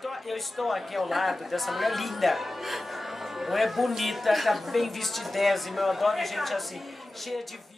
tô, eu estou aqui ao lado dessa mulher linda. É bonita, tá bem vestidésima, eu adoro gente assim, cheia de vida.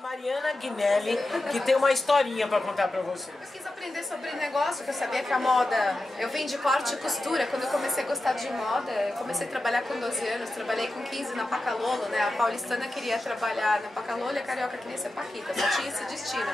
Mariana Guinelli, que tem uma historinha para contar para vocês. Eu quis aprender sobre negócio, porque eu sabia que a moda. Eu vim de corte e costura. Quando eu comecei a gostar de moda, eu comecei a trabalhar com 12 anos, trabalhei com 15 na Pacalolo, né? A paulistana queria trabalhar na Pacalolo e a carioca queria ser Paquita. Só tinha esse destino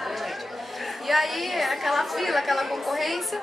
aí, aquela fila, aquela concorrência.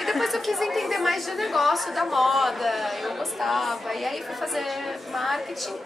E depois eu quis entender mais de negócio, da moda, eu gostava. E aí fui fazer marketing.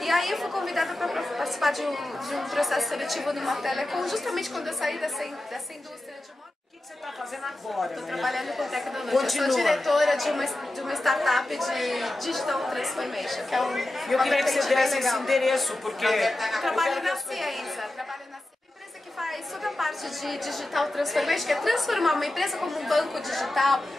E aí eu fui convidada para participar de um, de um processo seletivo numa telecom, justamente quando eu saí dessa, dessa indústria de moda. O que você está fazendo agora? Estou Mariana? trabalhando com tecnologia. Continua. Eu sou diretora de uma, de uma startup de Digital Transformation, que é um. E eu queria que você desse esse endereço, porque... Eu trabalho na ciência, trabalho na ciência. Uma empresa que faz toda a parte de digital transformation, que é transformar uma empresa como um banco digital.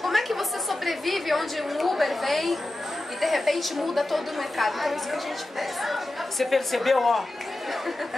Como é que você sobrevive onde um Uber vem e de repente muda todo o mercado? Então é isso que a gente faz. Você percebeu, ó?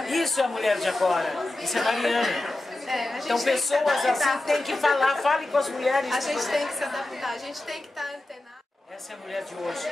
Isso é a mulher de agora. Isso é Mariana. É, Então pessoas assim têm que falar, fale com as mulheres. A gente tem que se adaptar, a gente tem que estar antenado. Essa é a mulher de hoje.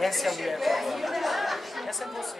Essa é a mulher de hoje. Essa é você.